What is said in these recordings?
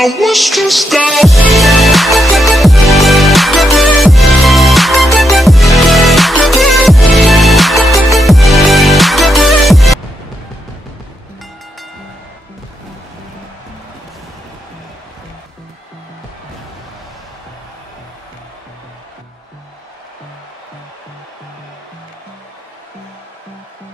I was just out.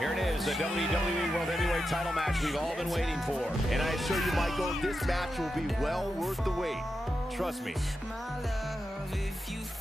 Here it is, the WWE World Heavyweight title match we've all been waiting for. And I assure you, Michael, this match will be well worth the wait. Trust me.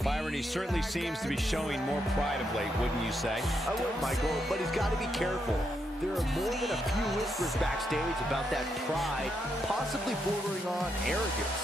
Byron, he certainly seems to be showing more pride of late, wouldn't you say? I would, Michael, but he's got to be careful. There are more than a few whispers backstage about that pride, possibly bordering on arrogance.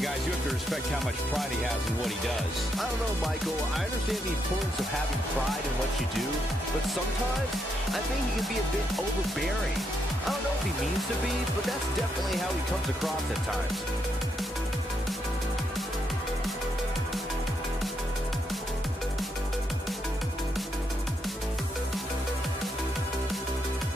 Guys, you have to respect how much pride he has in what he does. I don't know, Michael. I understand the importance of having pride in what you do, but sometimes I think he can be a bit overbearing. I don't know if he means to be, but that's definitely how he comes across at times.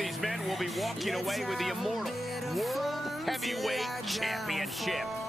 These men will be walking away with the immortal World Heavyweight Championship.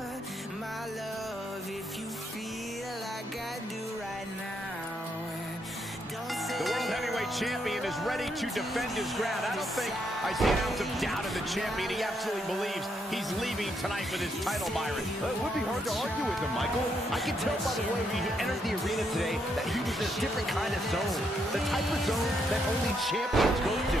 Champion is ready to defend his ground. I don't think I see an ounce of doubt in the champion. He absolutely believes he's leaving tonight with his title, Byron. It would be hard to argue with him, Michael. I can tell by the way he entered the arena today that he was in a different kind of zone. The type of zone that only champions go to.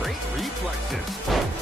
Great reflexes.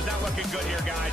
He's not looking good here, guys.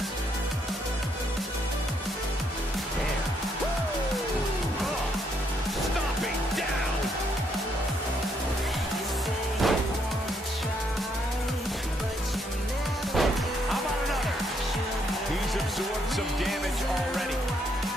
Absorbed some damage already.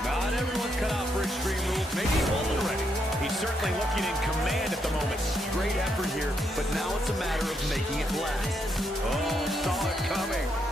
Not everyone's cut out for extreme rules. Maybe he wasn't already. He's certainly looking in command at the moment. Great effort here, but now it's a matter of making it last. Oh, saw it coming.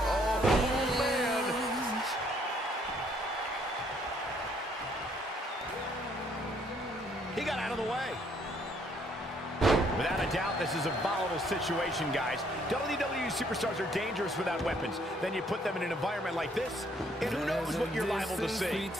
This is a volatile situation, guys. WWE superstars are dangerous without weapons. Then you put them in an environment like this, and who knows what you're liable to see.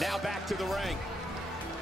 Now back to the ring.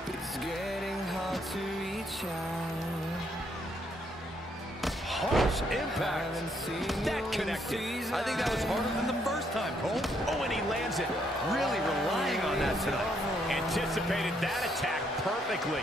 It's getting hard to reach out. Harsh impact. That connected. I think that was harder than the first time, Cole. Oh, and he lands it. Really relying on that tonight. Anticipated that attack perfectly.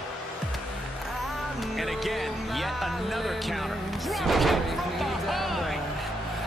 And again, yet another counter. Drop kick from behind.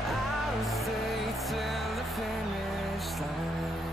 I'll stay till the finish line.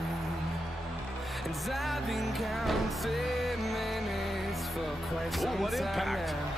And I've been counting minutes for quite some what impact. now.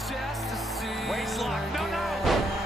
Just to see Waist lock. No, no.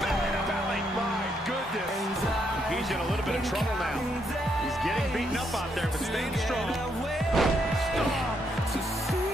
Belly to belly. My goodness. He's in a little bit of trouble now. He's getting beaten up out there, but staying strong.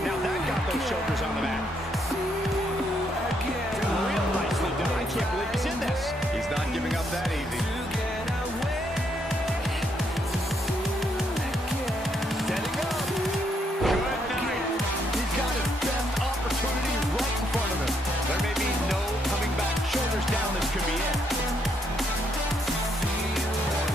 Now that got those shoulders on the mat.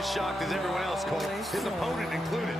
As shocked as everyone else, Cole. His opponent included.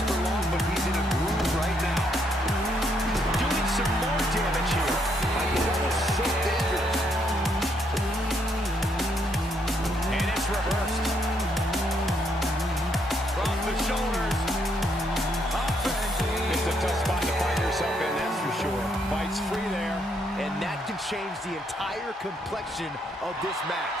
And that can change the entire complexion of this match.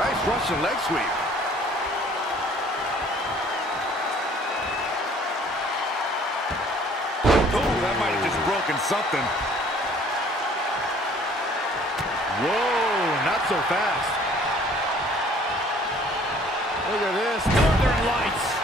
Nice Russian leg sweep. Oh, that might have just broken something. Whoa, not so fast. Look at this. Northern Lights.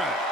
European.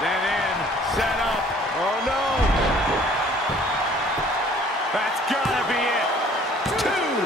Set in, set up. Oh no. That's gotta be it. Two.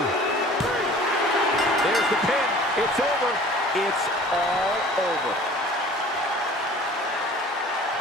There's the pin. It's over. It's all over.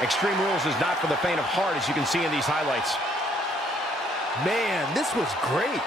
Extreme Rules is not for the faint of heart, as you can see in these highlights. Man, this was great.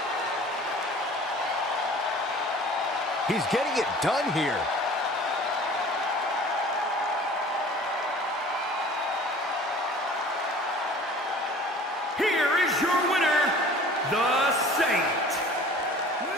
He's getting it done here. Here is your winner, the Saint,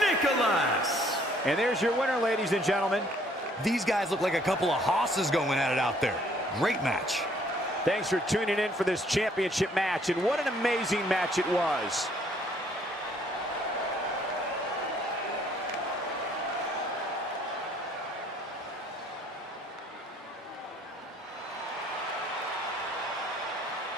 Nicholas. And there's your winner, ladies and gentlemen. These guys look like a couple of hosses going at it out there. Great match. Thanks for tuning in for this championship match, and what an amazing match it was.